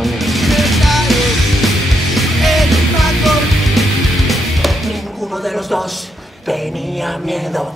canciones. Ninguno de los dos tenía miedo.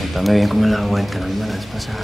Contame bien cómo la vuelta, no me la has pasado.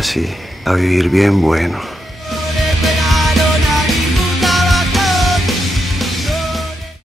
Ahora sí, a vivir bien bueno.